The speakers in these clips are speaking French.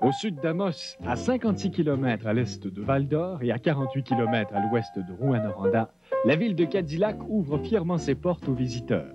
Au sud d'Amos, à 56 km à l'est de Val d'Or et à 48 km à l'ouest de Rouen-Noranda, la ville de Cadillac ouvre fièrement ses portes aux visiteurs.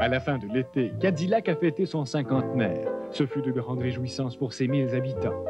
À la fin de l'été, Cadillac a fêté son cinquantenaire. Ce fut de grandes réjouissances pour ses 1000 habitants.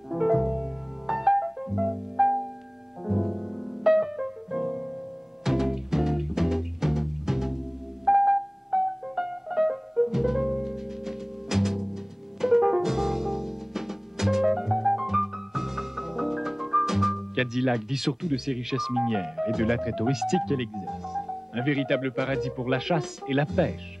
Cadillac vit surtout de ses richesses minières et de l'attrait touristique qu'elle exerce. Un véritable paradis pour la chasse et la pêche.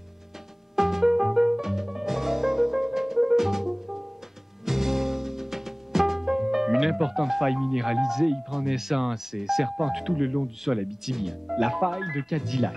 Une importante faille minéralisée y prend naissance et serpente tout le long du sol abitivien, la faille de Cadillac.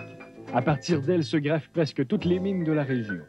À partir d'elle se greffent presque toutes les mines de la région.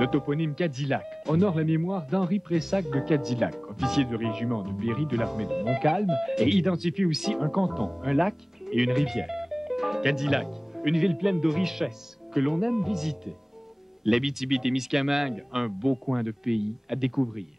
Le toponyme Cadillac honore la mémoire d'Henri Pressac de Cadillac, officier de régiment de Berry de l'armée de Montcalm, et identifie aussi un canton, un lac et une rivière. Cadillac, une ville pleine de richesses que l'on aime visiter. L'Abitibi-Témiscamingue, un beau coin de pays à découvrir.